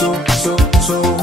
so, so, so.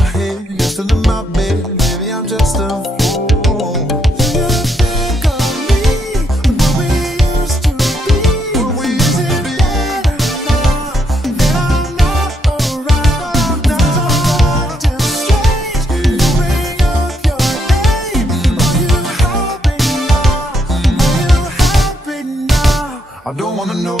wanna know